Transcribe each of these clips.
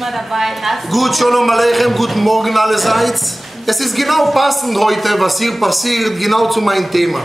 immer dabei hast. Gut, Shalom Aleichem, guten Morgen allerseits. Es ist genau passend heute, was hier passiert, genau zu meinem Thema.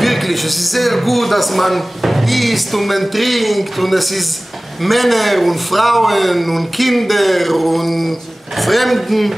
Wirklich, es ist sehr gut, dass man isst und man trinkt und es ist Männer und Frauen und Kinder und Fremden.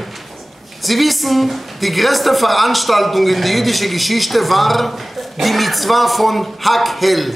Sie wissen, die größte Veranstaltung in der jüdischen Geschichte war die Mitzvah von Hakhel.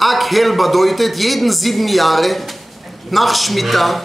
Hakhel bedeutet, jeden sieben Jahre nach Shemitah,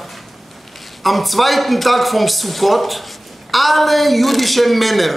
am zweiten Tag vom Sukkot, alle jüdischen Männer,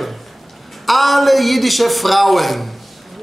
alle jüdische Frauen,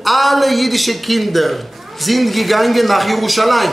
alle jüdische Kinder sind gegangen nach Jerusalem.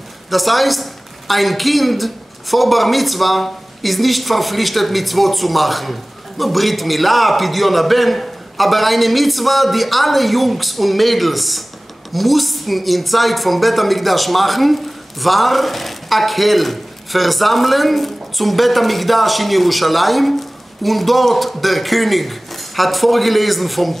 Das heißt, ein Kind vor Bar Mitzvah ist nicht verpflichtet, Mitzvot zu machen. Nur Brit Milah, Pidyon Aben, aber eine Mitzvah, die alle Jungs und Mädels mussten in Zeit von Bet HaMikdash machen, war Akel, versammeln zum Bet HaMikdash in Jerusalem und dort der König hat vorgelesen vom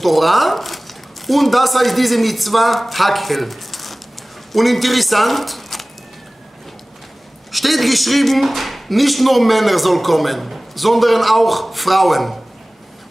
Torah und das heißt diese Mitzvah Hakel. Und interessant, steht geschrieben, nicht nur Männer soll kommen, sondern auch Frauen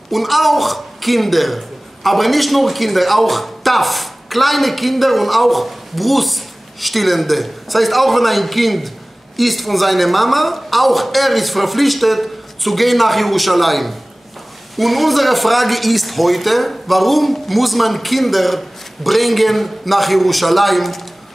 und auch Kinder. Aber nicht nur Kinder, auch Taf, kleine Kinder und auch Bruststillende. Das heißt, auch wenn ein Kind ist von seiner Mama, auch er ist verpflichtet zu gehen nach Jerusalem. Und unsere Frage ist heute, warum muss man Kinder bringen nach Jerusalem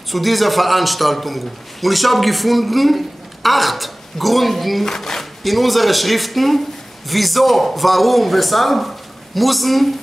zu dieser Veranstaltung? Und ich habe gefunden acht Gründe in unseren Schriften, wieso, warum, weshalb müssen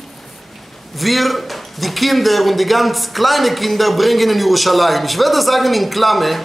wir die Kinder und die ganz kleinen Kinder bringen in Jerusalem. Ich werde sagen in Klammer,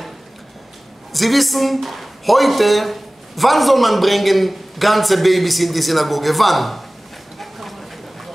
Sie wissen, heute, wann soll man bringen ganze Babys in die Synagoge? Wann?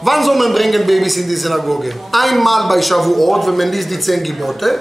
Wann soll man bringen Babys in die Synagoge? Einmal bei Shavuot, wenn man liest die zehn Gebote,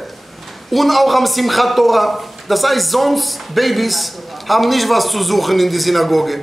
und auch am Simchat Torah. Das heißt, sonst Babys haben nicht was zu suchen in die Synagoge.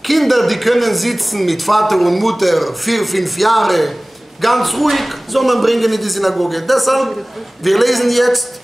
Kinder, die können sitzen mit Vater und Mutter vier, fünf Jahre, ganz ruhig, soll man bringen in die Synagoge. Deshalb, wir lesen jetzt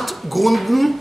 acht Gründen,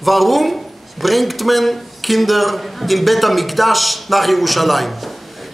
warum bringt man Kinder in Bet HaMikdash nach Jerusalem.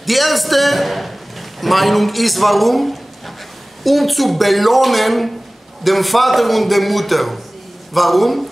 Die erste Meinung ist, warum? Um zu belohnen den Vater und die Mutter. Warum?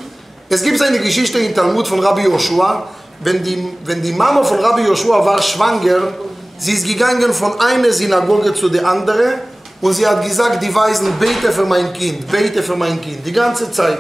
Es gibt eine Geschichte in Talmud von Rabbi Joshua, wenn die, wenn die Mama von Rabbi Joshua war schwanger, sie ist gegangen von einer Synagoge zu der anderen und sie hat gesagt, die Weisen, bete für mein Kind, bete für mein Kind, die ganze Zeit.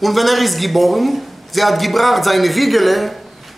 Und wenn er ist geboren, sie hat gebracht seine Wiegele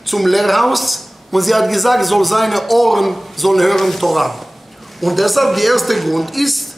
zum Lehrhaus und sie hat gesagt, soll seine Ohren sollen hören Torah. Und deshalb der erste Grund ist,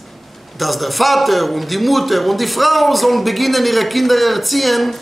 dass der Vater und die Mutter und die Frau sollen beginnen, ihre Kinder erziehen,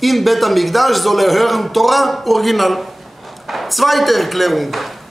in Bet HaMikdash soll er hören Torah, original. Zweite Erklärung,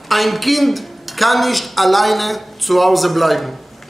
ein Kind kann nicht alleine zu Hause bleiben.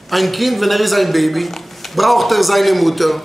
Ein Kind, wenn er ist ein Baby, braucht er seine Mutter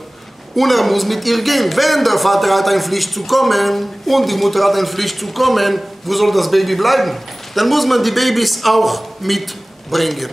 und er muss mit ihr gehen. Wenn der Vater hat eine Pflicht zu kommen und die Mutter hat eine Pflicht zu kommen, wo soll das Baby bleiben? Dann muss man die Babys auch mitbringen.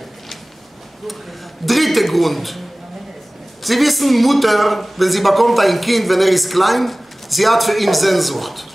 Dritter Grund. Sie wissen, Mutter, wenn sie bekommt ein Kind, wenn er ist klein, sie hat für ihn Sehnsucht.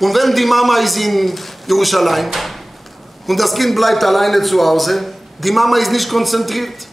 Und wenn die Mama ist in Jerusalem und das Kind bleibt alleine zu Hause, die Mama ist nicht konzentriert.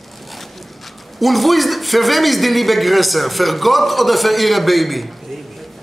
Und wo ist, für wem ist die Liebe größer? Für Gott oder für ihre Baby?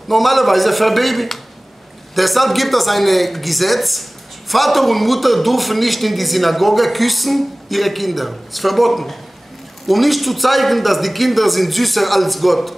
Normalerweise für Baby. Deshalb gibt es ein Gesetz, Vater und Mutter dürfen nicht in die Synagoge küssen ihre Kinder. Das ist verboten. Um nicht zu zeigen, dass die Kinder sind süßer als Gott.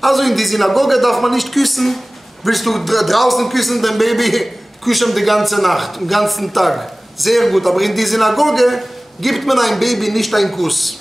Also in die Synagoge darf man nicht küssen. Willst du draußen küssen, dein Baby, küssen die ganze Nacht, den ganzen Tag. Sehr gut, aber in die Synagoge gibt man einem Baby nicht einen Kuss.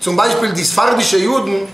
Zum Beispiel die sphardische Juden,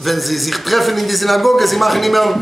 wenn sie sich treffen in die Synagoge, sie machen immer,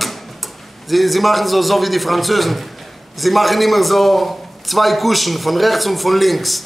sie, sie machen so, so wie die Französen. Sie machen immer so zwei Kuschen, von rechts und von links.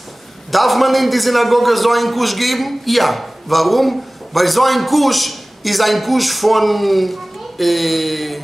Darf man in die Synagoge so einen Kusch geben? Ja. Warum? Weil so ein Kusch ist ein Kusch von, äh,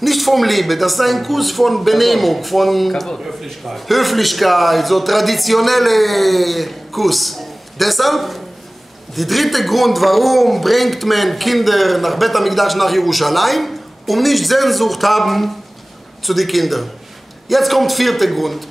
nicht vom Liebe, das ist ein Kuss von Benehmung, von Höflichkeit, Höflichkeit so traditionelle Kuss. Deshalb, der dritte Grund, warum bringt man Kinder nach Bet HaMikdash nach Jerusalem, um nicht Sehnsucht haben zu den Kindern. Jetzt kommt vierter Grund.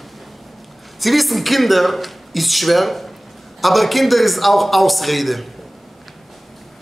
Sie wissen, Kinder ist schwer, aber Kinder ist auch Ausrede.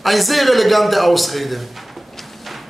Eine sehr elegante Ausrede.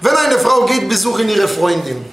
Wenn eine Frau geht besuchen ihre Freundin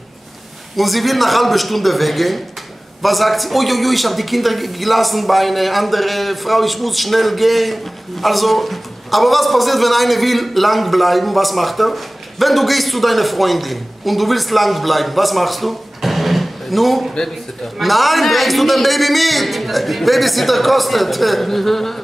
und sie will nach halbe Stunde weggehen, was sagt sie? Oh, jo, jo, ich habe die Kinder gelassen bei einer anderen Frau, ich muss schnell gehen. Also, aber was passiert, wenn eine will lang bleiben? Was macht er? Wenn du gehst zu deiner Freundin und du willst lang bleiben, was machst du? Nu? Nein, bringst du den Baby mit. Babysitter kostet.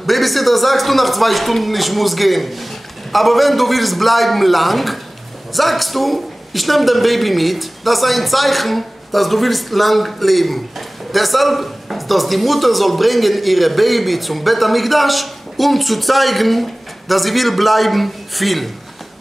Babysitter sagst du nach zwei Stunden, ich muss gehen. Aber wenn du willst bleiben lang, sagst du, ich nehme den Baby mit. Das ist ein Zeichen, dass du willst lang leben. Deshalb, dass die Mutter soll bringen ihre Baby zum Bet Amikdash, um zu zeigen, dass sie will bleiben viel.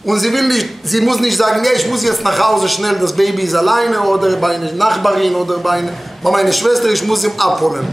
Und sie, will nicht, sie muss nicht sagen, ja, ich muss jetzt nach Hause schnell, das Baby ist alleine oder bei einer Nachbarin oder bei, eine, bei meiner Schwester, ich muss ihn abholen.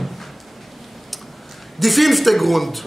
Die fünfte Grund.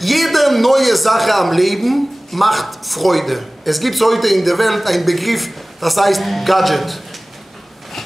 Jede neue Sache am Leben macht Freude. Es gibt heute in der Welt einen Begriff, das heißt Gadget.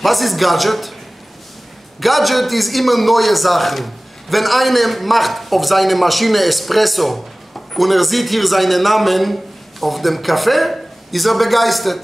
Was ist Gadget? Gadget ist immer neue Sachen. Wenn einer macht auf seine Maschine Espresso und er sieht hier seinen Namen, auf dem Kaffee, ist er begeistert.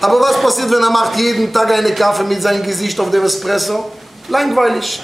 Aber was passiert, wenn er macht jeden Tag einen Kaffee mit seinem Gesicht auf dem Espresso? Langweilig.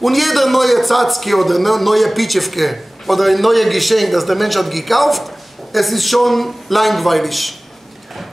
Und jeder neue Zatzki oder ne, neue Pitschewke oder ein neues Geschenk, das der Mensch hat gekauft, es ist schon langweilig.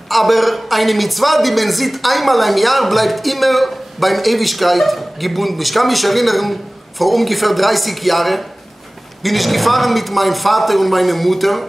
Aber eine Mitzvah, die man sieht einmal im Jahr, bleibt immer beim Ewigkeit gebunden. Ich kann mich erinnern, vor ungefähr 30 Jahren bin ich gefahren mit meinem Vater und meiner Mutter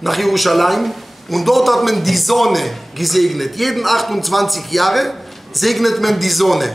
nach Jerusalem und dort hat man die Sonne gesegnet. Jeden 28 Jahre segnet man die Sonne.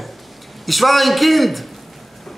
Ich war ein Kind,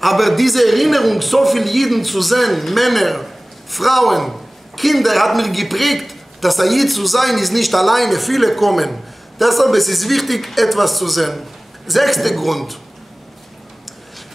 aber diese Erinnerung, so viele Jeden zu sehen, Männer, Frauen, Kinder, hat mir geprägt, dass Ayid zu sein ist nicht alleine, viele kommen. Deshalb ist es wichtig, etwas zu sehen. Sechster Grund.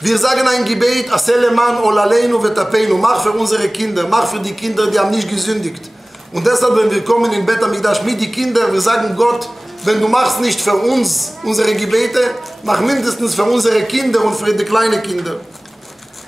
Wir sagen ein Gebet, Aseleman, Olaleinu, Vetapeinu, mach für unsere Kinder, mach für die Kinder, die haben nicht gesündigt. Und deshalb, wenn wir kommen in Bet Amikdash mit den Kindern, wir sagen Gott, wenn du machst nicht für uns unsere Gebete, mach mindestens für unsere Kinder und für die kleinen Kinder.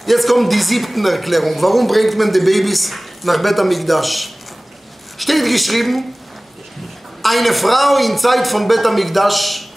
Jetzt kommt die siebte Erklärung. Warum bringt man die Babys nach Bet Amikdash? Steht geschrieben, eine Frau in Zeit von Bet Amikdash,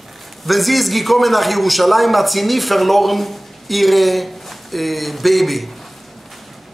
wenn sie ist gekommen nach Jerusalem, hat sie nie verloren ihre äh, Baby.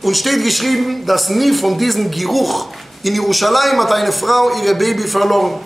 Und steht geschrieben, dass nie von diesem Geruch in Jerusalem hat eine Frau ihre Baby verloren.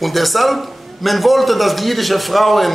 Und deshalb, man wollte, dass die jüdischen Frauen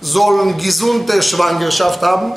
sollen gesunde Schwangerschaft haben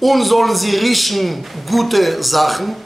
und sollen sie riechen gute Sachen.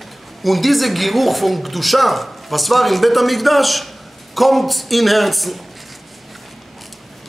Und dieser Geruch von Gdusha, was war in Bet Amikdash, kommt in Herzen.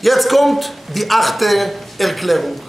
Jetzt kommt die achte Erklärung.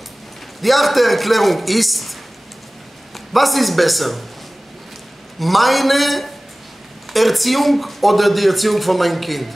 Die achte Erklärung ist, was ist besser? Meine Erziehung oder die Erziehung von meinem Kind?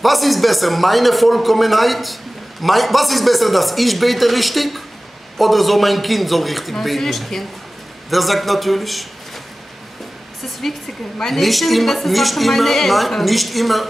Was ist besser, meine Vollkommenheit? Mein, was ist besser, dass ich bete richtig oder so mein Kind soll richtig Natürlich beten? Kind. Wer sagt natürlich? Das ist das Wichtige. Meine Nicht Eltern, immer, das ist nicht immer, meine Eltern. nein, nicht immer. Ja?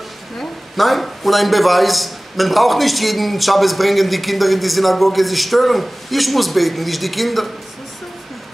Nein, und ein Beweis, man braucht nicht jeden Schabbes bringen, die Kinder in die Synagoge sich stören. Ich muss beten, nicht die Kinder.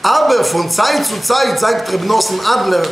Aber von Zeit zu Zeit sagt Rebnossen Adler,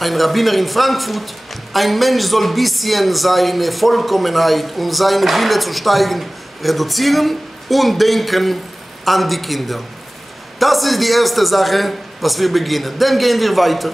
ein Rabbiner in Frankfurt, ein Mensch soll ein bisschen seine Vollkommenheit und seine Wille zu steigen reduzieren und denken an die Kinder. Das ist die erste Sache, was wir beginnen. Dann gehen wir weiter.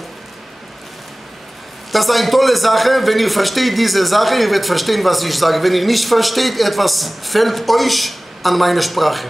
Das ist eine tolle Sache. Wenn ihr versteht diese Sache, ihr werdet verstehen, was ich sage. Wenn ihr nicht versteht, etwas fällt euch an meine Sprache.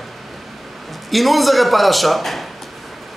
In unserer Parascha,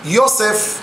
Josef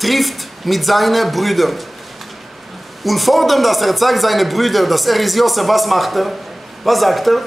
trifft mit seinen Brüdern. Und vor dem, dass er zeigt seine Brüder, dass er ist Josef, was macht er? Was sagt er?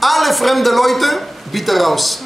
Alle fremde Leute, bitte raus.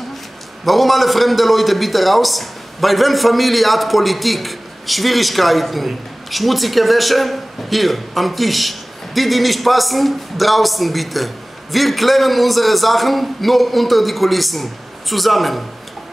Warum alle fremde Leute bitte raus? Weil wenn Familie hat Politik, Schwierigkeiten, schmutzige Wäsche, hier am Tisch. Die, die nicht passen, draußen bitte. Wir klären unsere Sachen nur unter die Kulissen, zusammen.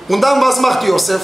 Und dann, was macht Josef?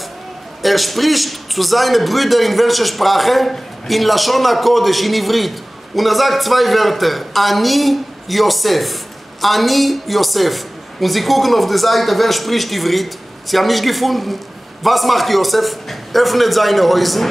Er spricht zu seinen Brüdern in welcher Sprache? In Lashon HaKodesh, in Ivrit. Und er sagt zwei Wörter. Ani Yosef. Ani Yosef. Und sie gucken auf die Seite, wer spricht Ivrit. Sie haben nicht gefunden. Was macht Yosef? Öffnet seine Häuser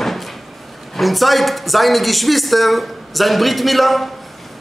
und zeigt seine Geschwister sein Brit Mila.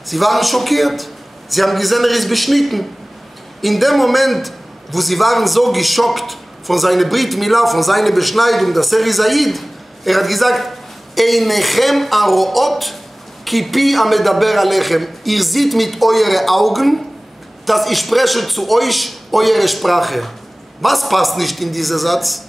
Sie waren schockiert. Sie haben gesehen, er ist beschnitten. In dem Moment, wo sie waren so geschockt von seiner Brit Mila, von seiner Beschneidung, dass er ist Aid, er hat gesagt, Einechem aroot kipi amedaber alechem. Ihr seht mit euren Augen, dass ich spreche zu euch eure Sprache. Was passt nicht in diesen Satz?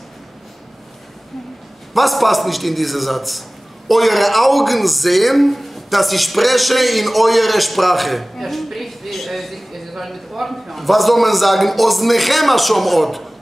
Was passt nicht in diesen Satz? Eure Augen sehen, dass ich spreche in eure Sprache. Er spricht, wie, äh, sie, sie sollen mit Ohren hören. Was soll man sagen? Osnechem.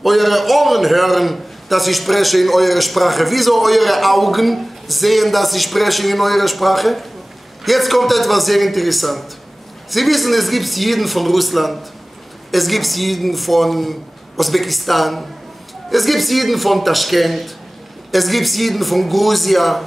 Eure Ohren hören, dass ich spreche in eure Sprache. Wieso eure Augen sehen, dass ich spreche in eure Sprache? Jetzt kommt etwas sehr interessant. Sie wissen, es gibt jeden von Russland, es gibt jeden von Usbekistan, es gibt jeden von Taschkent, es gibt jeden von Grusia,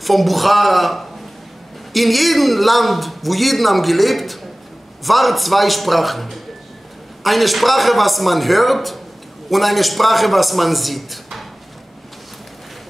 von Bukhara. In jedem Land, wo jeden haben gelebt, waren zwei Sprachen. Eine Sprache, was man hört und eine Sprache, was man sieht.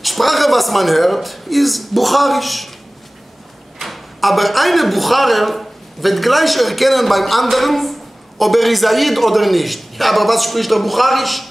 Sprache, was man hört, ist Bukharisch. Aber eine Bukharer wird gleich erkennen beim anderen, ob er ist Aid oder nicht. Ja, aber was spricht der Bukharisch?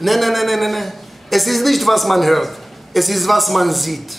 Nein, nein, nein, nein, nein, nein. Es ist nicht, was man hört. Es ist, was man sieht.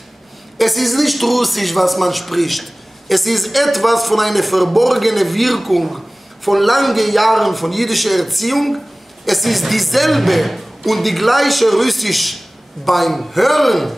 Es ist nicht Russisch, was man spricht. Es ist etwas von einer verborgenen Wirkung von langen Jahren von jüdischer Erziehung. Es ist dieselbe und die gleiche Russisch beim Hören,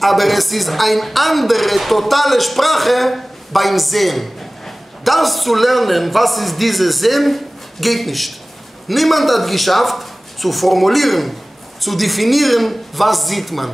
aber es ist eine andere, totale Sprache beim Sehen. Das zu lernen, was ist dieses Sehen, geht nicht. Niemand hat geschafft, zu formulieren, zu definieren, was sieht man.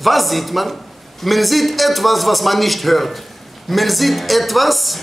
Was sieht man? Man sieht etwas, was man nicht hört. Man sieht etwas,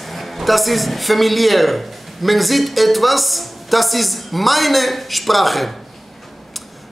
das ist familiär. Man sieht etwas, das ist meine Sprache.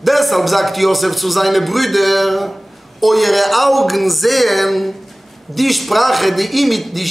Deshalb sagt Josef zu seinen Brüdern, eure Augen sehen die Sprache, die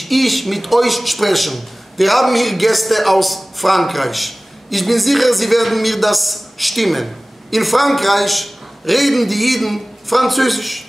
ich mit, euch spreche. Wir haben hier Gäste aus Frankreich. Ich bin sicher, sie werden mir das stimmen. In Frankreich reden die Jiden Französisch.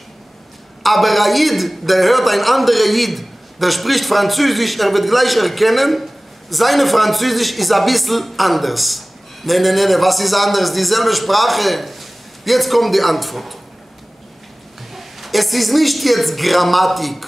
Aber ein Jid, der hört ein anderer Jid, der spricht Französisch, er wird gleich erkennen, seine Französisch ist ein bisschen anders. Nein, nein, nein, was ist anders? Dieselbe Sprache. Jetzt kommt die Antwort. Es ist nicht jetzt Grammatik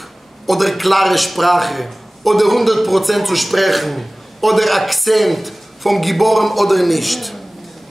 oder klare Sprache oder 100% zu sprechen oder Akzent vom Geboren oder nicht.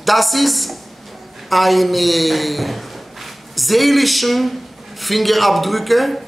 Das ist eine seelischen Fingerabdrücke,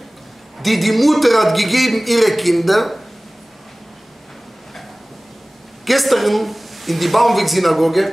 die die Mutter hat gegeben ihre Kinder. Gestern in die Baumweg-Synagoge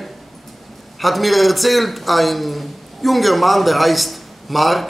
hat mir erzählt ein junger Mann, der heißt Mark,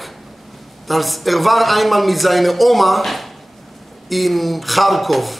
dass er war einmal mit seiner Oma in Kharkov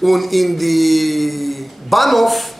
und in die Bahnhof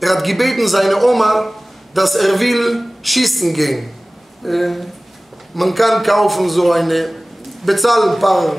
er hat gebeten seine Oma, dass er will schießen gehen. Äh, man kann kaufen so eine, bezahlen ein paar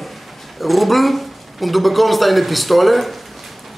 Rubel und du bekommst eine Pistole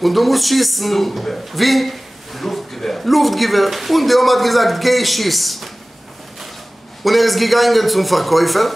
und du musst schießen. Luftgewehr. Wie? Luftgewehr. Luftgewehr. Und die Oma hat gesagt, geh schieß. Und er ist gegangen zum Verkäufer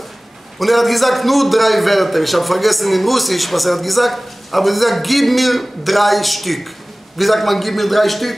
und er hat gesagt, nur drei Wörter. Ich habe vergessen in Russisch, was er hat gesagt, aber er hat gesagt, gib mir drei Stück. Wie sagt man, gib mir drei Stück?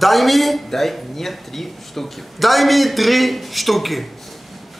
Дай mir, Дай мне три штуки. дай mir drei Stücke.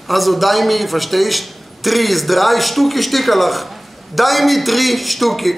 Also дай mir, verstehst du? Drei ist drei Stücke, Stückelach. Дай mir drei Stücke.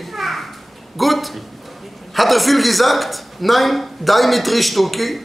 Gut? Hat er viel gesagt? Nein, дай mir drei Stücke.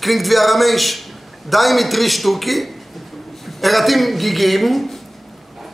Klingt wie Aramäisch. Дай mir drei Stücke. Er hat ihm gegeben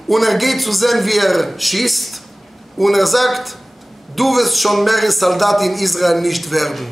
und er geht zu sehen, wie er schießt und er sagt, du wirst schon mehr Soldat in Israel nicht werden.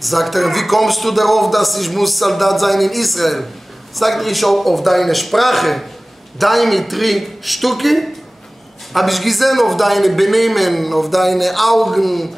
Sagt er, wie kommst du darauf, dass ich muss Soldat sein in Israel? Sagt er, ich schau auf deine Sprache, deine drei Stücke, habe ich gesehen auf deine Benehmen, auf deine Augen.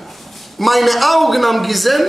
Meine Augen haben gesehen,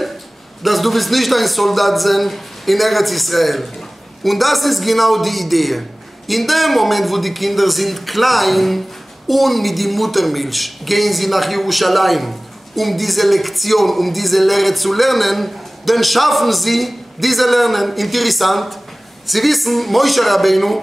dass du bist nicht ein Soldat sein in Eretz Israel. Und das ist genau die Idee. In dem Moment, wo die Kinder sind klein und mit der Muttermilch gehen sie nach Jerusalem, um diese Lektion, um diese Lehre zu lernen, dann schaffen sie diese Lernen. Interessant. Sie wissen, Moshe Rabbeinu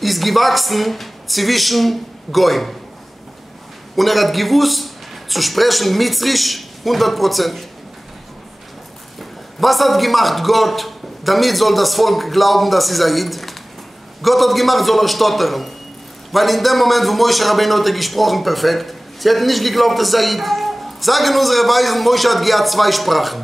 ist gewachsen zwischen Goyim. Und er hat gewusst, zu sprechen Mitzrisch 100%. Was hat gemacht Gott, damit soll das Volk glauben, dass sie Said? Gott hat gemacht, soll er stottern. Weil in dem Moment, wo Moshe Rabbeinu hat er gesprochen, perfekt, sie hätten nicht geglaubt, dass Said. Sagen unsere Weisen, Moshe hat gehabt zwei Sprachen.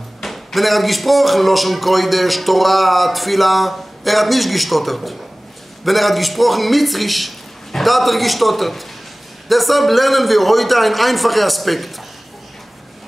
Wenn er hat gesprochen, Loschen Koidesh, Torah, Tfila, er hat nicht gestottert. Wenn er hat gesprochen Mitzrisch, da hat er gestottert. Deshalb lernen wir heute einen einfachen Aspekt.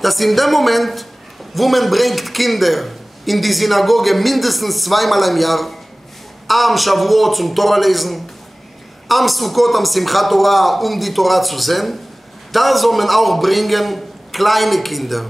Dass in dem Moment, wo man bringt Kinder in die Synagoge mindestens zweimal im Jahr, am Shavuot zum Torah lesen, am Sukkot, am Simchat Torah, um die Torah zu sehen, da soll man auch bringen kleine Kinder.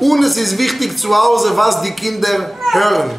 Und es ist wichtig zu Hause, was die Kinder hören.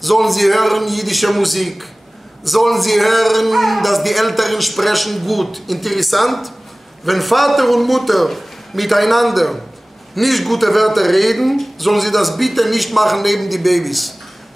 Sollen sie hören jüdische Musik? Sollen sie hören, dass die Älteren sprechen gut? Interessant? Wenn Vater und Mutter miteinander nicht gute Wörter reden, sollen sie das bitte nicht machen neben die Babys.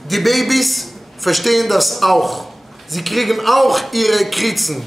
Die Babys verstehen das auch. Sie kriegen auch ihre Kritzen,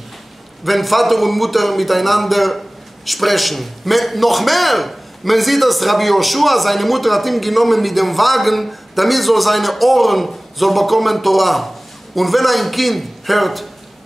wenn Vater und Mutter miteinander sprechen. Me noch mehr, man sieht, dass Rabbi Joshua, seine Mutter hat ihn genommen mit dem Wagen, damit so seine Ohren soll bekommen Torah. Und wenn ein Kind hört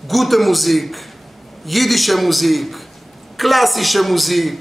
gute Musik, jüdische Musik, klassische Musik,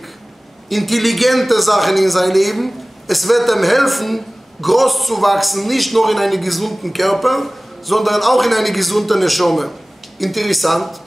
intelligente Sachen in sein Leben, es wird ihm helfen, groß zu wachsen, nicht nur in einen gesunden Körper, sondern auch in eine gesunde Neshome. Interessant.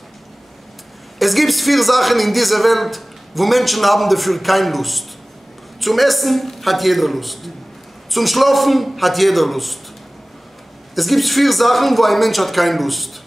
Es gibt vier Sachen in dieser Welt, wo Menschen haben dafür keine Lust. Zum Essen hat jeder Lust. Zum Schlafen hat jeder Lust. Es gibt vier Sachen, wo ein Mensch hat keine Lust.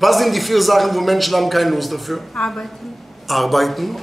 Was sind die vier Sachen, wo Menschen haben keine Lust dafür? Arbeiten. Arbeiten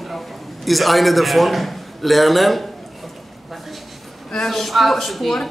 ist eine davon. Lernen. Äh, Sport,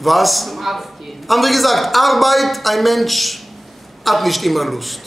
Was? Haben wir gesagt, Arbeit, ein Mensch hat nicht immer Lust.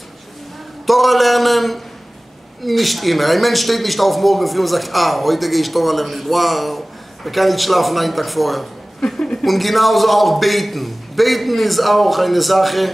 Torah lernen, nicht immer. Ein Mensch steht nicht auf morgen früh und sagt, ah, heute gehe ich Torah lernen. Wow, er kann nicht schlafen einen Tag vorher. Und genauso auch beten. Beten ist auch eine Sache,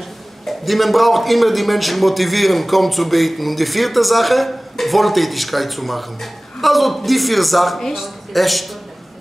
die man braucht, immer die Menschen motivieren, komm zu beten. Und die vierte Sache, Wohltätigkeit zu machen. Also die vier Sachen. Echt?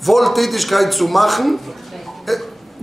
Wohltätigkeit zu machen,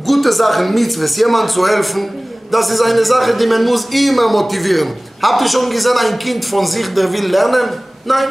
gute Sachen, Mitzvahs, jemand zu helfen, das ist eine Sache, die man muss immer motivieren. Habt ihr schon gesehen, ein Kind von sich, der will lernen? Nein.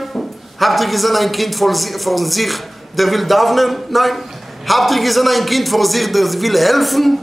Habt ihr gesehen, ein Kind von si- von sich, der will davnen? Nein. Habt ihr gesehen, ein Kind von sich, der will helfen?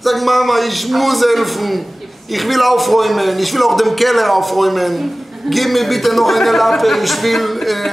Sag Mama, ich muss helfen. Ich will aufräumen. Ich will auch den Keller aufräumen. Gib mir bitte noch eine Lappe. Ich will äh,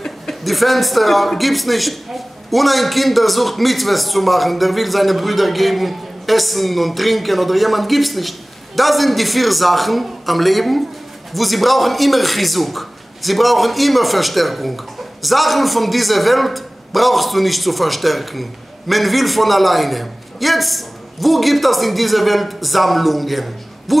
die Fenster. Gibt's nicht. Und ein Kind, der sucht Mitzvahs zu machen, der will seine Brüder geben, essen und trinken oder jemand gibt's nicht. Das sind die vier Sachen am Leben, wo sie brauchen immer Chizuk. Sie brauchen immer Verstärkung. Sachen von dieser Welt brauchst du nicht zu verstärken. Man will von alleine. Jetzt, wo gibt es in dieser Welt Sammlungen? Wo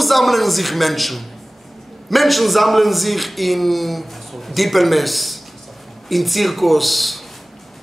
sammeln sich Menschen? Menschen sammeln sich in Dippelmess, in Zirkus,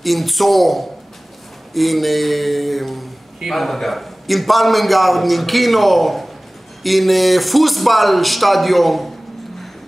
in Zoo, in, äh, in Palmengarten, in Kino, in äh, Fußballstadion.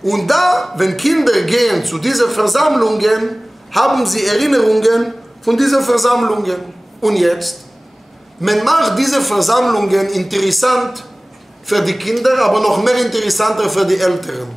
Und da, wenn Kinder gehen zu diesen Versammlungen, haben sie Erinnerungen von diesen Versammlungen. Und jetzt? Man macht diese Versammlungen interessant für die Kinder, aber noch mehr interessanter für die Älteren.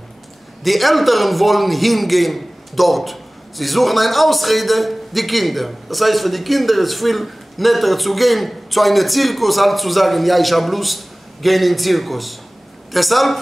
Die Älteren wollen hingehen dort. Sie suchen eine Ausrede, die Kinder. Das heißt, für die Kinder ist viel netter zu gehen zu einem Zirkus, als zu sagen, ja, ich habe Lust, gehen in den Zirkus. Deshalb,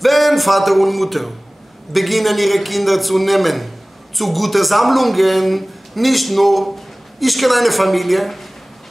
wenn Vater und Mutter beginnen, ihre Kinder zu nehmen, zu guten Sammlungen, nicht nur, ich kenne eine Familie,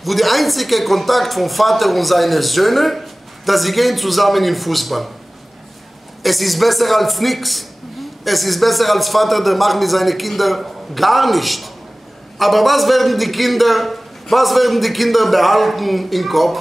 wo der einzige Kontakt vom Vater und seinen Söhnen, dass sie gehen zusammen in Fußball. Es ist besser als nichts. Es ist besser als Vater, der macht mit seinen Kindern gar nicht. Aber was werden die Kinder, was werden die Kinder behalten im Kopf?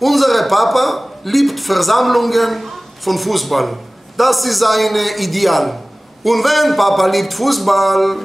Unser Papa liebt Versammlungen von Fußball. Das ist sein Ideal. Und wenn Papa liebt Fußball,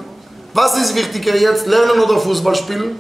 was ist wichtiger jetzt, lernen oder Fußball spielen?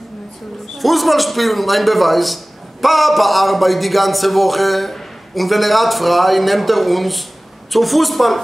Fußball spielen, ein Beweis. Papa arbeitet die ganze Woche und wenn er hat frei, nimmt er uns zum Fußball.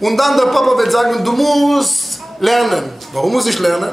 Und dann der Papa wird sagen, du musst lernen. Warum muss ich lernen?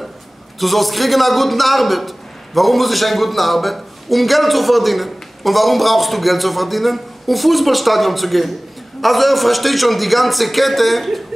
Du sollst kriegen eine gute Arbeit. Warum muss ich eine gute Arbeit? Um Geld zu verdienen. Und warum brauchst du Geld zu verdienen? Um Fußballstadion zu gehen. Also er versteht schon die ganze Kette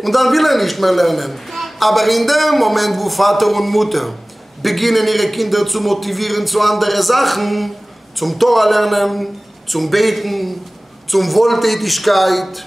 und dann will er nicht mehr lernen. Aber in dem Moment, wo Vater und Mutter beginnen ihre Kinder zu motivieren zu anderen Sachen, zum Tora lernen, zum Beten, zum Wohltätigkeit,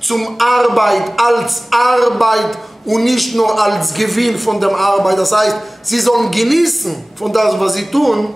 zum Arbeit als Arbeit und nicht nur als Gewinn von der Arbeit. Das heißt, sie sollen genießen von das, was sie tun.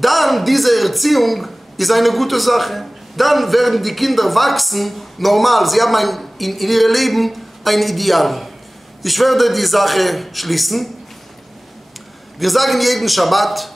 Dann diese Erziehung ist eine gute Sache. Dann werden die Kinder wachsen, normal. Sie haben ein, in, in ihrem Leben ein Ideal. Ich werde die Sache schließen. Wir sagen jeden Shabbat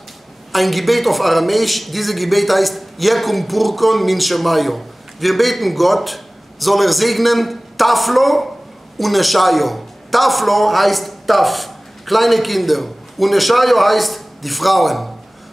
ein Gebet auf Aramäisch. Dieses Gebet heißt Yekum Purkon Min Shemayo. Wir beten Gott, soll er segnen Taflo und Eshayo. Taflo heißt Taf, kleine Kinder. Und Eshayo heißt die Frauen.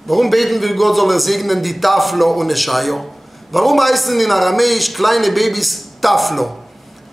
Warum beten wir Gott, soll er segnen die Taflo und Eshayo? Warum heißen in Aramäisch kleine Babys Taflo?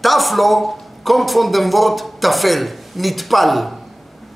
Taflo kommt von dem Wort Tafel, Nitpal.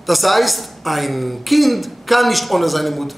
Das heißt, ein Kind kann nicht ohne seine Mutter.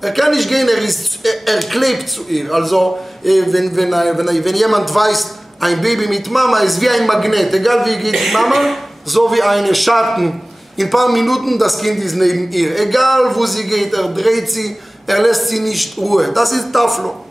Er kann nicht gehen, er, ist, er, er klebt zu ihr. Also, äh, wenn, wenn, wenn, wenn jemand weiß, ein Baby mit Mama ist wie ein Magnet. Egal wie geht die Mama, so wie eine Schatten. In ein paar Minuten, das Kind ist neben ihr. Egal wo sie geht, er dreht sie, er lässt sie nicht Ruhe. Das ist Taflo.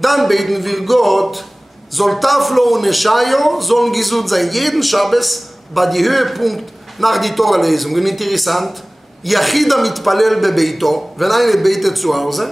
Dann beten wir Gott, soll Taflo und Eschaio sollen gesund sein. Jeden Schabbes bei die Höhepunkt nach die Torah-Lesung. Interessant. Yachida mitpalel bebeito, wenn einer betet zu Hause,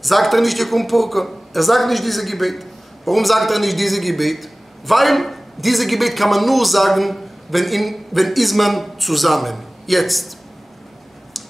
sagt er nicht Yekum Purka. Er sagt nicht diese Gebet. Warum sagt er nicht diese Gebet? Weil diese Gebet kann man nur sagen, wenn, in, wenn ist man zusammen. Jetzt.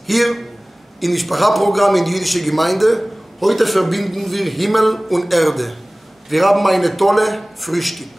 Hier in dem Sprachprogramm in die jüdische Gemeinde, heute verbinden wir Himmel und Erde. Wir haben eine tolle Frühstück.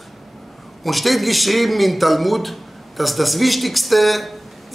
Und steht geschrieben in Talmud, dass das wichtigste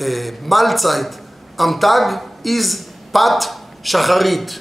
äh, Mahlzeit am Tag ist Pat Shacharit.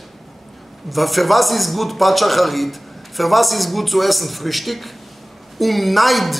Für was ist gut Pat Shacharit? Für was ist gut zu essen Frühstück? Um Neid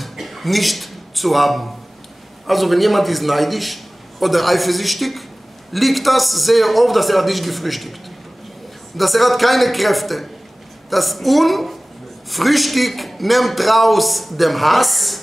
nicht zu haben. Also wenn jemand ist neidisch oder eifersüchtig, liegt das sehr oft, dass er nicht gefrühstückt. Und dass er hat keine Kräfte. Das Unfrühstück nimmt raus dem Hass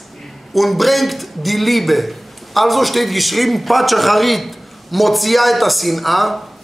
und bringt die Liebe. Also steht geschrieben, Pachacharit, Mozia et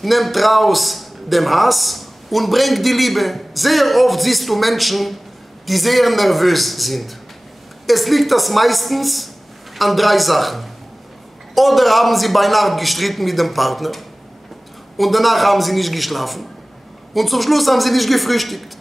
nimmt raus dem Hass und bringt die Liebe. Sehr oft siehst du Menschen, die sehr nervös sind. Es liegt das meistens an drei Sachen. Oder haben sie bei Nacht gestritten mit dem Partner und danach haben sie nicht geschlafen. Und zum Schluss haben sie nicht gefrühstückt.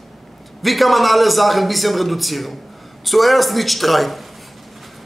Wie kann man alle Sachen ein bisschen reduzieren? Zuerst nicht streiten,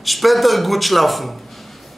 später gut schlafen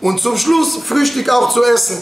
und zum Schluss Frühstück auch zu essen.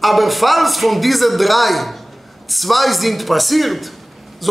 Aber falls von diesen drei zwei sind passiert,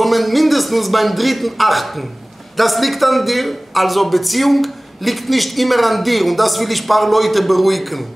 man mindestens beim dritten achten. Das liegt an dir, also Beziehung liegt nicht immer an dir und das will ich ein paar Leute beruhigen.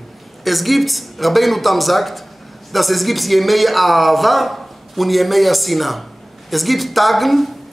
Es gibt, Rabbeinu Tam sagt, dass es gibt je mehr Ahava und je mehr Sina. Es gibt Tage,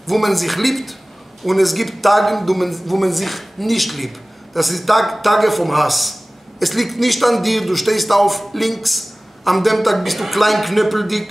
wo man sich liebt und es gibt Tage, wo man, sich nicht liebt. Das sind Tag, Tage vom Hass. Es liegt nicht an dir, du stehst auf links, am dem Tag bist du klein, knöppeldick,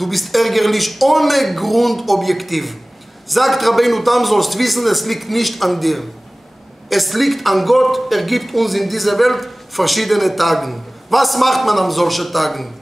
du bist ärgerlich, ohne Grund objektiv. Sagt Rabbeinu Tam, sollst wissen, es liegt nicht an dir. Es liegt an Gott, er gibt uns in dieser Welt verschiedene Tage. Was macht man an solchen Tagen?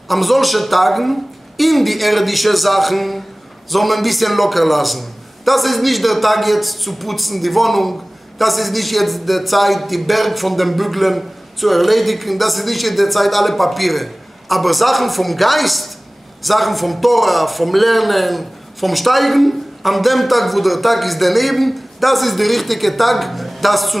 An solchen Tagen, in die irdischen Sachen, soll man ein bisschen locker lassen. Das ist nicht der Tag jetzt zu putzen, die Wohnung. Das ist nicht jetzt der Zeit, die Berg von den Bügeln zu erledigen. Das ist nicht in der Zeit alle Papiere. Aber Sachen vom Geist, Sachen vom Tora, vom Lernen, vom Steigen, an dem Tag, wo der Tag ist daneben, das ist der richtige Tag, das zu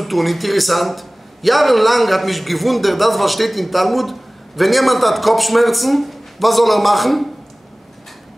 tun. Interessant. Jahrelang hat mich gewundert, das was steht in Talmud, wenn jemand hat Kopfschmerzen, was soll er machen?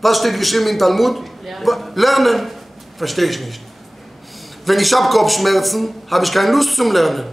Was steht geschrieben in Talmud? Lernen. Lernen. Verstehe ich nicht. Wenn ich habe Kopfschmerzen, habe ich keine Lust zum Lernen.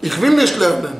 Ich will nicht lernen.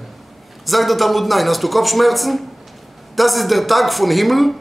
Sagt der Talmud, nein, hast du Kopfschmerzen? Das ist der Tag von Himmel,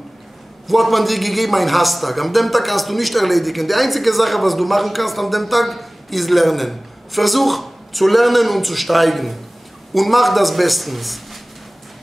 wo hat man dir gegeben ein Hasstag. An dem Tag kannst du nicht erledigen. Die einzige Sache, was du machen kannst an dem Tag, ist lernen. Versuch zu lernen und zu steigen. Und mach das bestens.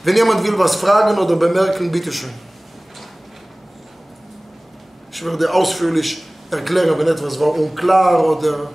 Wenn jemand will was fragen oder bemerken, bitteschön. Ich werde ausführlich erklären, wenn etwas war unklar oder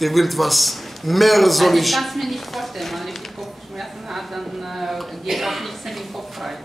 ihr wollt was mehr soll Also ich... ich kann es mir nicht vorstellen, wenn richtig Kopfschmerzen hat, dann äh, geht auch nichts in den Kopf rein.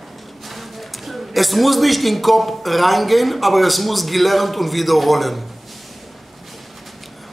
Es muss nicht in den Kopf reingehen, aber es muss gelernt und wiederholen.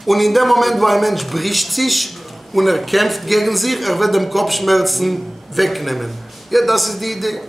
Und in dem Moment, wo ein Mensch bricht sich und er kämpft gegen sich, er wird dem Kopfschmerzen wegnehmen. Ja, das ist die Idee.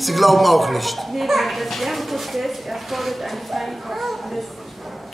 Sie glauben auch nicht. Weil das Lernprozess erfordert einen freien Kopf. Und Das,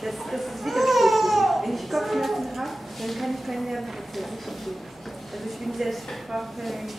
das, das ist widersprüchlich. Wenn ich Kopfschmerzen habe, dann kann ich keinen Lernprozess nicht Also ich bin sehr sprachfähig.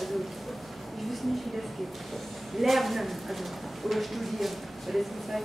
Also ich wüsste nicht, wie das geht. Lernen, also oder studieren. Weil das ist halt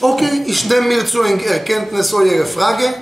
Okay, ich nehme mir zur Erkenntnis eure Frage.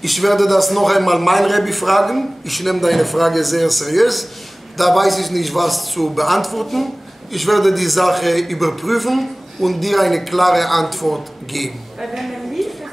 Ich werde das noch einmal mein Rebbe fragen. Ich nehme deine Frage sehr seriös. Da weiß ich nicht, was zu beantworten. Ich werde die Sache überprüfen und dir eine klare Antwort geben.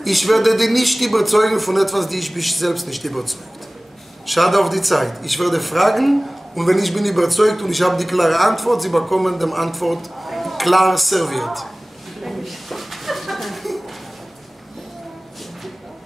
Ich werde dich nicht überzeugen von etwas, die ich mich selbst nicht überzeugt. Schade auf die Zeit. Ich werde fragen und wenn ich bin überzeugt und ich habe die klare Antwort, Sie bekommen die Antwort klar serviert.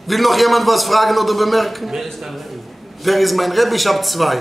Will noch jemand was fragen oder bemerken? Wer ist dein Rebbe? Wer ist mein Rebbe? Ich habe zwei.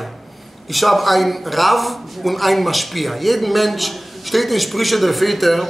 Ich habe ein Rav und ein Maspia. Jeden Mensch steht in Sprüche der Väter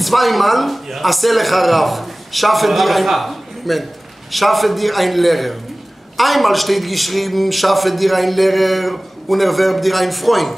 zweimal Aselecha Rav. Schaffe dir ein Moment. Schaffe dir ein Lehrer. Einmal steht geschrieben, schaffe dir ein Lehrer und erwerb dir einen Freund.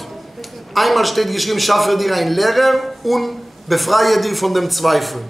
Einmal steht geschrieben, schaffe dir einen Lehrer und befreie dich von dem Zweifel.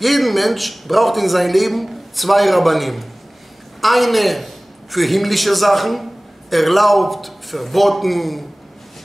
Jeden Mensch braucht in seinem Leben zwei Rabbanim. Eine für himmlische Sachen, erlaubt, verboten,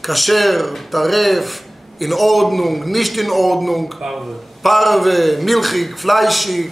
kasher, taref, in Ordnung, nicht in Ordnung, Parve. Parve, milchig, fleischig,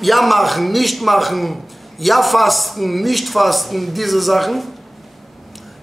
ja machen, nicht machen, ja fasten, nicht fasten, diese Sachen.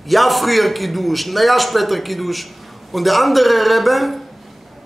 Ja früher Kiddush, na ja später Kiddush. Und der andere Rebbe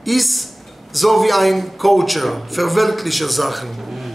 ist so wie ein Coacher für weltliche Sachen,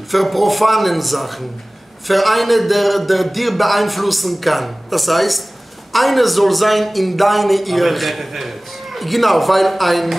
für profanen Sachen, für eine, der, der dir beeinflussen kann. Das heißt, eine soll sein in deine gefällt. Genau, weil ein,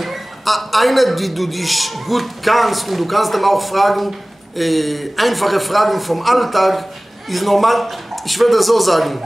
a- eine, die du dich gut kannst und du kannst ihm auch fragen, äh, einfache Fragen vom Alltag, ist normal. Ich würde so sagen,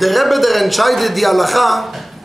der Rebbe, der entscheidet die Halacha,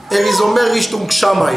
er ist so mehr Richtung Schamai.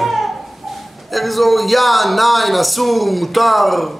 Er ist so, ja, nein, Asur, Mutar,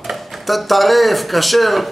Ta- Taref, Kasher.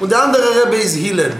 Und der andere Rebbe ist Hillel.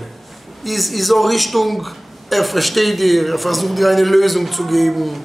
Ist, ist so Richtung, er versteht dir, er versucht dir eine Lösung zu geben.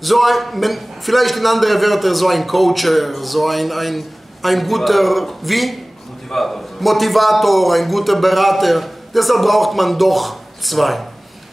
So ein, wenn- vielleicht in andere Wörter, so ein Coacher, so ein, ein, ein guter, wie? Motivator. Motivator, ein guter Berater. Deshalb braucht man doch zwei.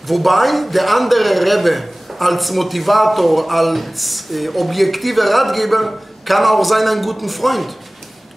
Wobei der andere Rebbe als Motivator, als äh, objektiver Ratgeber kann auch sein ein guter Freund.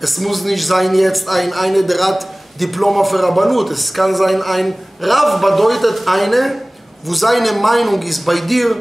Es muss nicht sein jetzt ein eine der Diploma für Rabbanut. Es kann sein ein Rav bedeutet eine, wo seine Meinung ist bei dir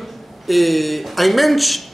äh, ein Mensch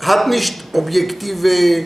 hat nicht objektive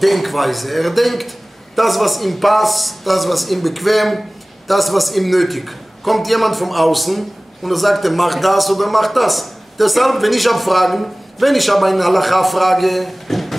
Denkweise. Er denkt, das, was ihm passt, das, was ihm bequem, das, was ihm nötig. Kommt jemand von außen und er sagt, mach das oder mach das. Deshalb, wenn ich habe Fragen, wenn ich habe eine Halacha-Frage,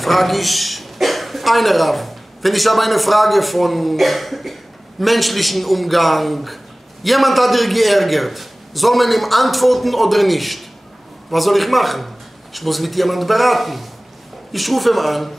frage ich eine Rav. Wenn ich habe eine Frage von menschlichen Umgang, jemand hat dir geärgert, soll man ihm antworten oder nicht? Was soll ich machen? Ich muss mit jemandem beraten. Ich rufe ihn an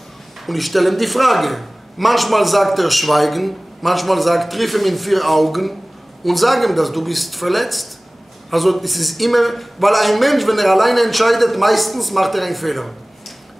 und ich stelle ihm die Frage. Manchmal sagt er schweigen, manchmal sagt, triff ihm in vier Augen und sag ihm, dass du bist verletzt. Also es ist immer, weil ein Mensch, wenn er alleine entscheidet, meistens macht er einen Fehler.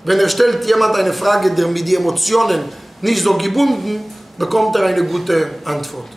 Wenn er stellt jemand eine Frage, der mit den Emotionen nicht so gebunden, bekommt er eine gute Antwort.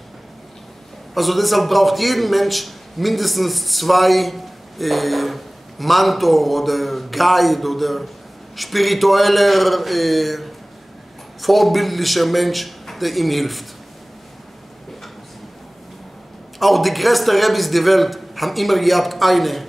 Also deshalb braucht jeden Mensch mindestens zwei äh, Mentor oder Guide oder spiritueller äh, vorbildlicher Mensch, der ihm hilft. Auch die größten Rebis der Welt haben immer gehabt eine,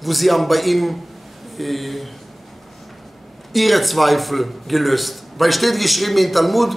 wo sie haben bei ihm äh, ihre Zweifel gelöst. Weil steht geschrieben in Talmud,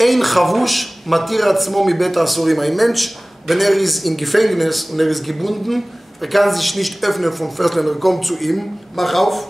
ein Chavush matir atzmo mi bet asurim. Ein Mensch, wenn er ist im Gefängnis und er ist gebunden, er kann sich nicht öffnen vom Fesseln, er kommt zu ihm, mach auf.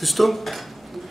Siehst du?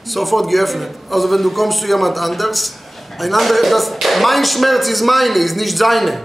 Sofort geöffnet. Also wenn du kommst zu jemand anders, ein anderer, das, mein Schmerz ist meine, ist nicht seine.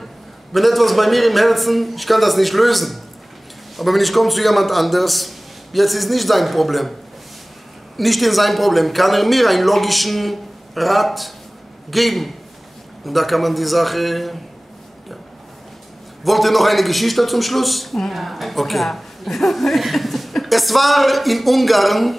Wenn etwas bei mir im Herzen, ich kann das nicht lösen. Aber wenn ich komme zu jemand anders, jetzt ist nicht sein Problem. Nicht in sein Problem. Kann er mir einen logischen Rat geben. Und da kann man die Sache... Ja. Wollt ihr noch eine Geschichte zum Schluss? Ja. Okay. Ja. Es war in Ungarn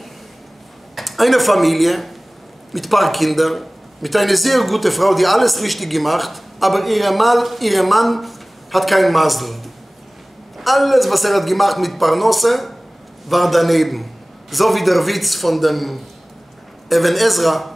eine Familie mit ein paar Kindern, mit einer sehr guten Frau, die alles richtig gemacht, aber ihr Mann, ihr Mann hat kein Masel. Alles, was er hat gemacht mit Parnosse, war daneben. So wie der Witz von dem Even Ezra.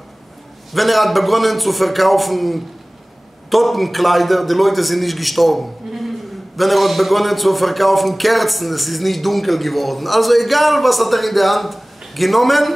Wenn er hat begonnen zu verkaufen Totenkleider, die Leute sind nicht gestorben. Wenn er hat begonnen zu verkaufen Kerzen, es ist nicht dunkel geworden. Also egal, was hat er in der Hand genommen,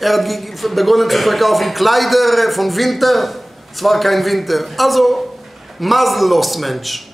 er hat begonnen zu verkaufen Kleider von Winter, es war kein Winter. Also, masellos Mensch.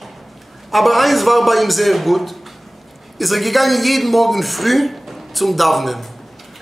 Aber eins war bei ihm sehr gut, ist er gegangen jeden Morgen früh zum Davnen.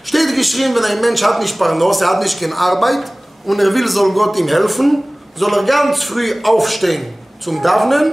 Steht geschrieben, wenn ein Mensch hat nicht Parnos, er hat nicht keine Arbeit und er will, soll Gott ihm helfen, soll er ganz früh aufstehen zum Davnen,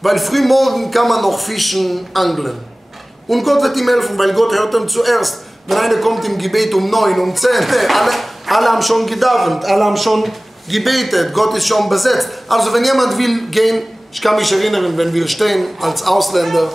weil früh morgen kann man noch fischen, angeln. Und Gott wird ihm helfen, weil Gott hört ihm zuerst. Wenn einer kommt im Gebet um neun, um zehn, alle, alle haben schon gedavnt, alle haben schon gebetet, Gott ist schon besetzt. Also wenn jemand will gehen, ich kann mich erinnern, wenn wir stehen als Ausländer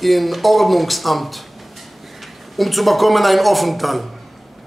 in Ordnungsamt, um zu bekommen ein Aufenthalt.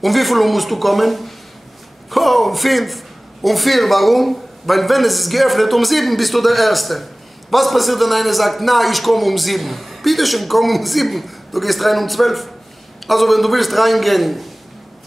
Um wie viel Uhr musst du kommen? Oh, um fünf. Um vier, warum? Weil wenn es ist geöffnet, um sieben bist du der Erste. Was passiert, wenn einer sagt, na, ich komme um sieben? Bitte schön, komm um sieben. Du gehst rein um zwölf. Also wenn du willst reingehen,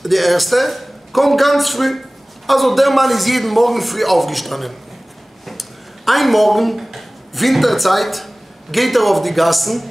der Erste, komm ganz früh. Also der Mann ist jeden Morgen früh aufgestanden. Ein Morgen, Winterzeit, geht er auf die Gassen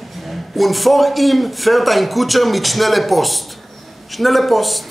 und vor ihm fährt ein Kutscher mit schnelle Post. Schnelle Post.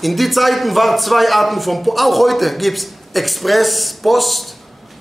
In die Zeiten waren zwei Arten von Post. Auch heute gibt es Expresspost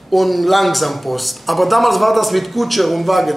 und Langsampost. Aber damals war das mit Kutscher und Wagen.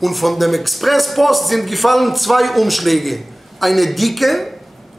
Und von dem Expresspost sind gefallen zwei Umschläge. Eine dicke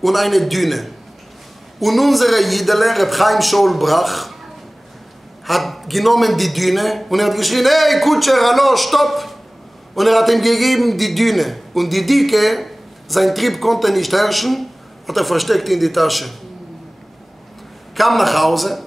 und eine dünne. Und unsere Jidele, Reb Chaim Scholbrach, hat genommen die Düne und er hat geschrien, hey Kutscher, hallo, stopp! Und er hat ihm gegeben die Düne. Und die Dicke, sein Trieb konnte nicht herrschen, hat er versteckt in die Tasche. Kam nach Hause,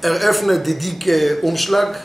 er öffnet die dicke Umschlag,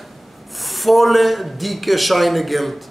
volle dicke Scheine Geld.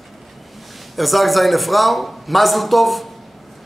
Er sagt seine Frau, Maseltov,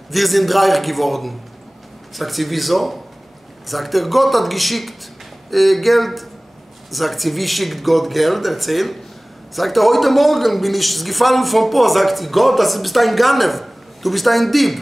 wir sind reich geworden. Sagt sie, wieso? Sagt er, Gott hat geschickt äh, Geld. Sagt sie, wie schickt Gott Geld? Erzähl. Sagt er, heute Morgen bin ich gefallen vom Po. Sagt sie, Gott, das bist ein Ganev. Du bist ein Dieb.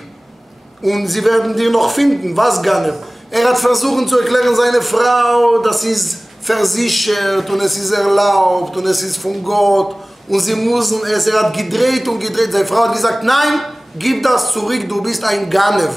Und sie werden dir noch finden. Was Ganev? Er hat versucht zu erklären seine Frau, das ist versichert und es ist erlaubt und es ist von Gott und sie müssen es, er hat gedreht und gedreht. Seine Frau hat gesagt, nein, gib das zurück, du bist ein Ganev.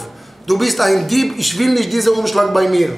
Du bist ein Dieb, ich will nicht diesen Umschlag bei mir.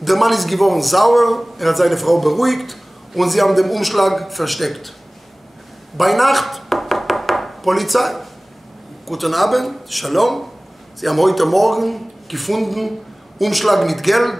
Der Mann ist geworden sauer, er hat seine Frau beruhigt und sie haben den Umschlag versteckt. Bei Nacht, Polizei, guten Abend, Shalom. Sie haben heute Morgen gefunden, Umschlag mit Geld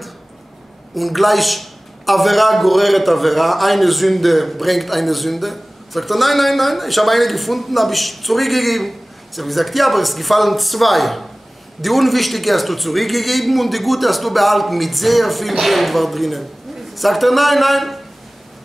und gleich Avera goreret Avera, eine Sünde bringt eine Sünde. Sagt er, nein, nein, nein, ich habe eine gefunden, habe ich zurückgegeben. Sie haben gesagt, ja, aber es gefallen zwei. Die unwichtige hast du zurückgegeben und die gute hast du behalten. Mit sehr viel Geld war drinnen. Sagt er, nein, nein.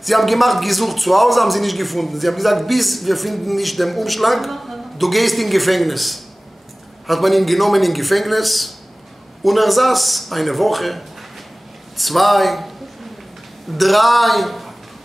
Sie haben gemacht, gesucht zu Hause, haben sie nicht gefunden. Sie haben gesagt, bis wir finden nicht den Umschlag, du gehst in Gefängnis. Hat man ihn genommen in Gefängnis und er saß eine Woche, zwei, drei.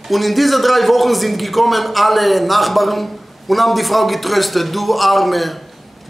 Und in diese drei Wochen sind gekommen alle Nachbarn und haben die Frau getröstet, du Arme,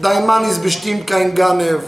dein Mann ist bestimmt kein Ganev,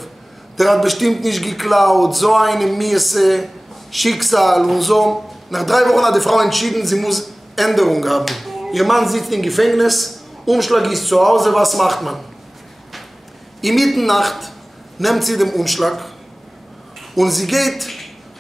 der hat bestimmt nicht geklaut, so eine Miese, Schicksal und so. Nach drei Wochen hat die Frau entschieden, sie muss Änderung haben. Ihr Mann sitzt im Gefängnis, Umschlag ist zu Hause, was macht man? In Mitternacht nimmt sie den Umschlag und sie geht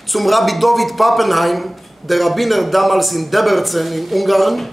zum Rabbi David Pappenheim, der Rabbiner damals in Debrecen in Ungarn.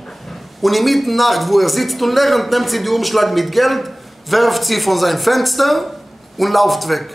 Und in Mitternacht, wo er sitzt und lernt, nimmt sie den Umschlag mit Geld, werft sie von seinem Fenster und läuft weg.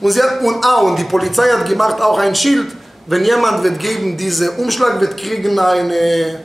Und, sie hat, und, ah, und die Polizei hat gemacht auch ein Schild, wenn jemand wird geben, diesen Umschlag wird kriegen eine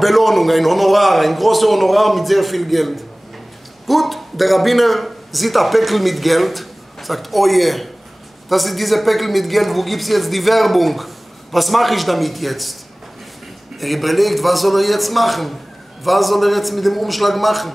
Belohnung, ein Honorar, ein großes Honorar mit sehr viel Geld. Gut, der Rabbiner sieht ein Päckl mit Geld, sagt, oh je, das ist dieser Päckl mit Geld, wo gibt es jetzt die Werbung? Was mache ich damit jetzt? Er überlegt, was soll er jetzt machen? Was soll er jetzt mit dem Umschlag machen?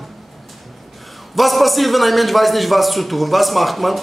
Was passiert, wenn ein Mensch weiß nicht, was zu tun? Was macht man?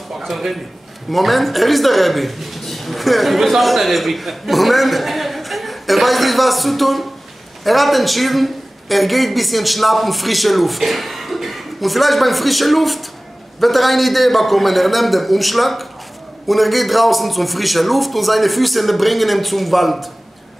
Moment, er ist der Rebbe. Du bist auch der Rebbe. Moment, er weiß nicht, was zu tun. Er hat entschieden, er geht ein bisschen schnappen, frische Luft. Und vielleicht beim frischen Luft wird er eine Idee bekommen. Er nimmt den Umschlag und er geht draußen zum frischen Luft und seine Füße bringen ihn zum Wald.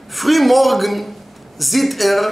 Früh morgen sieht er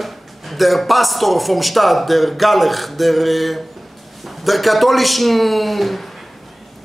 der Pastor vom Staat, der Galech, der, äh, der katholischen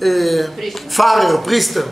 äh, Pfarrer, Priester.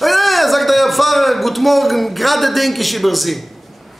Ja, sagt der Pfarrer, guten Morgen, gerade denke ich über Sie.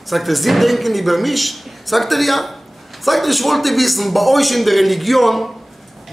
Sagt er, Sie denken über mich? Sagt er, ja. Sagt er, ich wollte wissen, bei euch in der Religion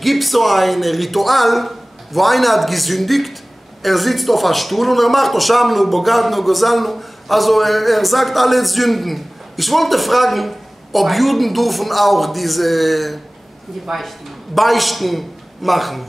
gibt es so ein Ritual, wo einer hat gesündigt, er sitzt auf einem Stuhl und er macht Oshamnu, Bogadnu, Gozalnu, also er, er sagt alle Sünden. Ich wollte fragen, ob Juden dürfen auch diese Die Beichten. Beichten machen.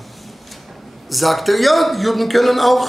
Sagt er, ja, Juden können auch.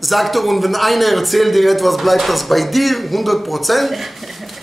Sagt er, und wenn einer erzählt dir etwas, bleibt das bei dir, 100 Prozent?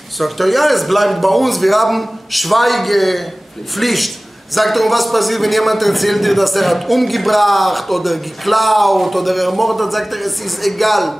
Sagt er, ja, es bleibt bei uns, wir haben Schweigepflicht. Sagt er, was passiert, wenn jemand erzählt dir, dass er hat umgebracht oder geklaut oder ermordet? Sagt er, es ist egal.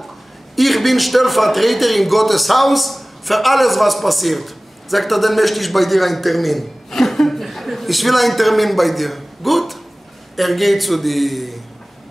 Ich bin Stellvertreter in Gottes Haus für alles, was passiert. Sagt er, dann möchte ich bei dir einen Termin. Ich will einen Termin bei dir. Gut. Er geht zu die,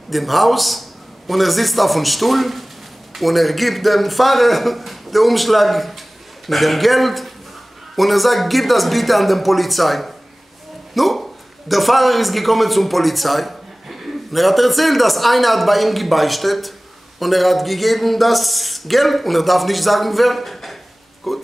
dem Haus und er sitzt auf dem Stuhl und er gibt dem Pfarrer den Umschlag mit dem Geld und er sagt, gib das bitte an die Polizei. Nun, der Pfarrer ist gekommen zur Polizei und er hat erzählt, dass einer hat bei ihm gebeichtet und er hat gegeben das Geld und er darf nicht sagen, wer. Gut.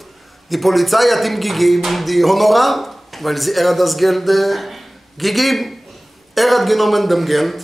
Die Polizei hat ihm gegeben die Honorar, weil sie, er hat das Geld äh, gegeben. Er hat genommen das Geld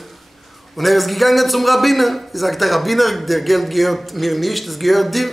und er ist gegangen zum Rabbiner. Er sagt, der Rabbiner, der Geld gehört mir nicht, es gehört dir.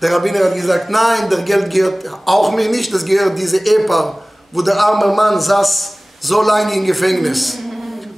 Der Rabbiner hat gesagt, nein, der Geld gehört auch mir nicht, das gehört diese Ehepaar, wo der arme Mann saß so lange im Gefängnis.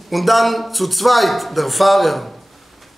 Und dann zu zweit, der Pfarrer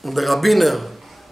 und der Rabbiner,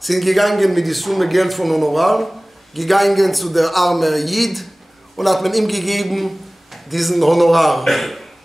sind gegangen mit der Summe Geld von Honorar, gegangen zu der armen Jid und hat man ihm gegeben diesen Honorar.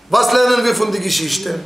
Was lernen wir von der Geschichte?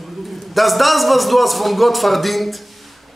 Dass das, was du hast von Gott verdient,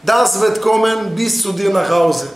das wird kommen bis zu dir nach Hause.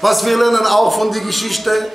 Was wir lernen auch von der Geschichte,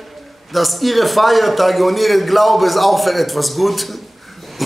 dass ihre Feiertage und ihre Glaube ist auch für etwas gut.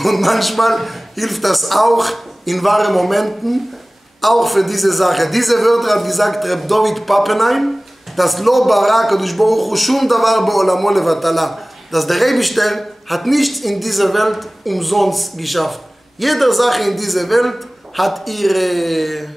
Und manchmal hilft das auch in wahren Momenten, auch für diese Sache. Diese Wörter hat gesagt Reb David Pappenheim, dass Lo Barak und Baruch Shum Davar Be'olamo Levatala. Dass der Rebischter hat nichts in dieser Welt umsonst geschafft. Jede Sache in dieser Welt hat ihre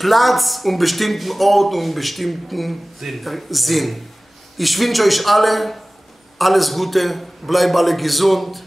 Platz und bestimmten Ort und bestimmten Sinn. Sinn. Ich wünsche euch alle alles Gute, bleibt alle gesund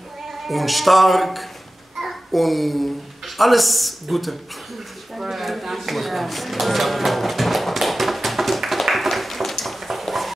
und stark und alles Gute. Danke.